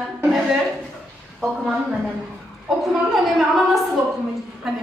arkadaşlar. Evet. Okumanın önemi. Okumanın önemi ama nasıl okumayı? Hani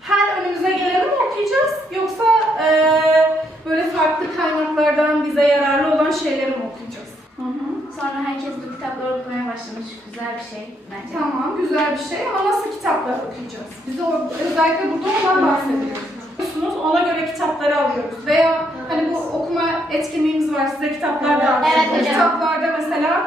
her önümüze geleni mi okuyacağız yoksa eee, böyle farklı kaynaklardan bize yararlı olan şeyleri mi okuyacağız? Hı hı. Sonra herkes bu kitapları okumaya başlamış. Güzel bir şey bence. Tamam, güzel bir şey ama nasıl kitaplar okuyacağız? Bize o- özellikle burada ondan bahsediyorsunuz. Ona göre kitapları alıyoruz. Veya hani bu okuma etkinliğimiz var, size kitaplar da Evet hocam. Kitaplarda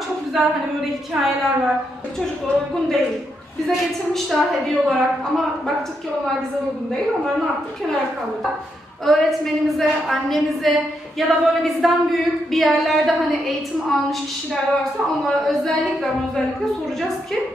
çok güzel hani böyle hikayeler var. Çocuklara uygun değil. Bize getirmişler hediye olarak ama baktık ki onlar bize uygun değil. Onları ne yaptık? Kenara kaldırdık. Öğretmenimize, annemize ya da böyle bizden büyük bir yerlerde hani eğitim almış kişiler varsa onlara özellikle özellikle soracağız ki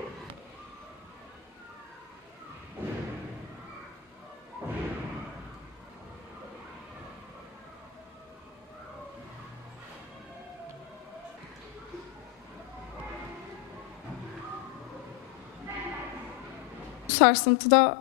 sarsıntıda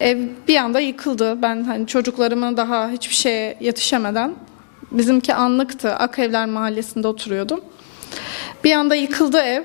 ev bir anda yıkıldı. Ben hani çocuklarımı daha hiçbir şeye yetişemeden bizimki anlıktı. Akevler Mahallesi'nde oturuyordum. Bir anda yıkıldı ev.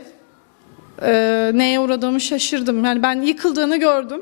Ee, neye uğradığımı şaşırdım. Yani ben yıkıldığını gördüm.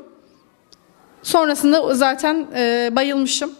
Sonrasında zaten e, bayılmışım.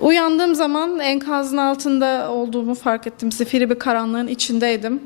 Uyandığım zaman enkazın altında olduğumu fark ettim. Zifiri bir karanlığın içindeydim.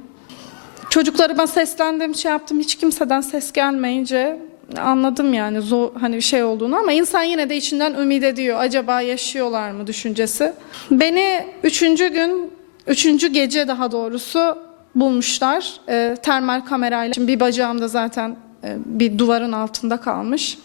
Çocuklarıma seslendim, şey yaptım. Hiç kimseden ses gelmeyince anladım yani zor hani bir şey olduğunu ama insan yine de içinden ümit ediyor. Acaba yaşıyorlar mı düşüncesi. Beni üçüncü gün, üçüncü gece daha doğrusu bulmuşlar. Ee, termal kamerayla. Şimdi bir bacağım da zaten e, bir duvarın altında kalmış.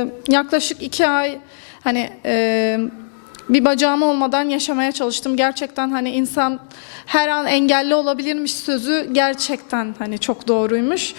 Ee, Yaklaşık iki ay hani e, bir bacağım olmadan yaşamaya çalıştım. Gerçekten hani insan her an engelli olabilirmiş sözü gerçekten hani çok doğruymuş.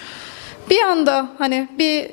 Bir anda hani bir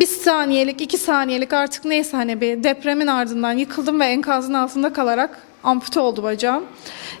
bir saniyelik, iki saniyelik artık neyse hani bir depremin ardından yıkıldım ve enkazın altında kalarak ampute oldu bacağım.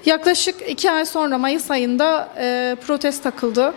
Yaklaşık iki ay sonra Mayıs ayında e, protez takıldı.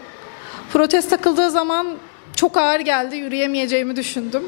Protez takıldığı zaman çok ağır geldi, yürüyemeyeceğimi düşündüm.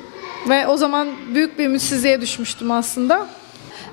Ve o zaman büyük bir ümitsizliğe düşmüştüm aslında.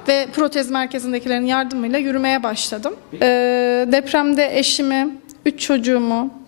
Ve protez merkezindekilerin yardımıyla yürümeye başladım. Ee, depremde eşimi, üç çocuğumu,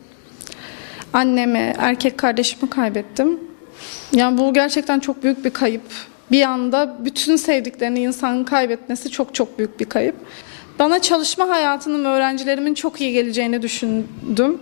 annemi, erkek kardeşimi kaybettim. Yani bu gerçekten çok büyük bir kayıp. Bir anda bütün sevdiklerini insanın kaybetmesi çok çok büyük bir kayıp. Bana çalışma hayatının ve öğrencilerimin çok iyi geleceğini düşündüm.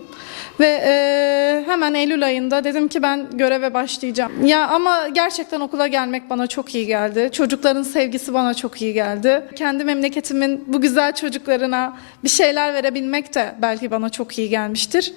Ve e, hemen Eylül ayında dedim ki ben göreve başlayacağım. Ya ama gerçekten okula gelmek bana çok iyi geldi. Çocukların sevgisi bana çok iyi geldi. Kendi memleketimin bu güzel çocuklarına bir şeyler verebilmek de belki bana çok iyi gelmiştir.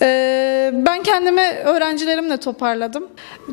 Ee, Ben kendimi öğrencilerimle toparladım.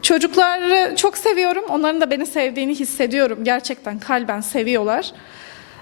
Çocukları çok seviyorum. Onların da beni sevdiğini hissediyorum. Gerçekten kalben seviyorlar.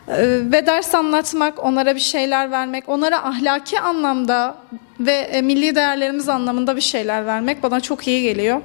Ee, Ve ders anlatmak, onlara bir şeyler vermek, onlara ahlaki anlamda ve e, milli değerlerimiz anlamında bir şeyler vermek bana çok iyi geliyor.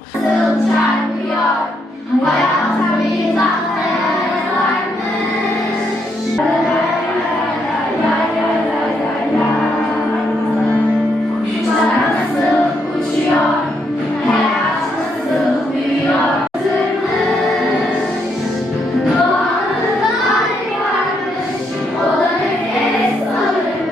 Bir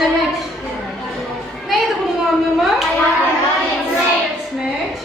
Düşlemek. Neydi bunun anlamı? Hayal etmek. Düşmek.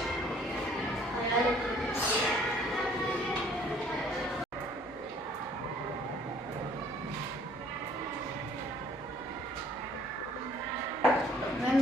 Ben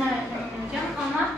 hocam ama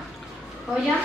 hocam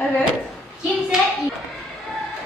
Evet. kimse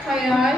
Hayal.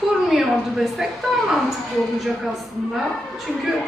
Kurmuyordu desek daha mantıklı olacak aslında. Çünkü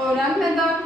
öğrenmeden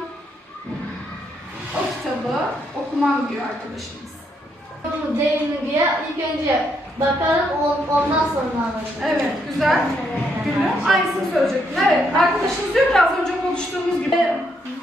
o kitabı okumam diyor arkadaşımız. bu devrini diye ilk önce Bakalım on, ondan sonra. Evet, güzel. Gülüm, aynısını söyleyecektin. Evet, arkadaşımız diyor ki az önce konuştuğumuz gibi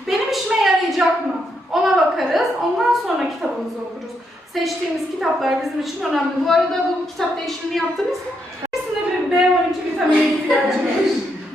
benim işime yarayacak mı? Ona bakarız. Ondan sonra kitabımızı okuruz seçtiğimiz kitaplar bizim için önemli. Bu arada bu kitap değişimini yaptınız mı? Hepsinde bir B12 vitamini ihtiyacı var.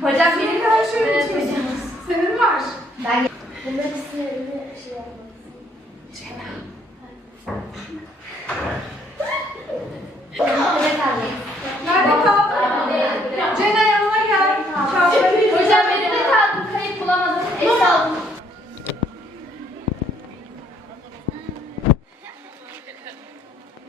Hocam benim kadar şöyle şey Senin var. Ben Bunların hepsini şey olmalı. Cena.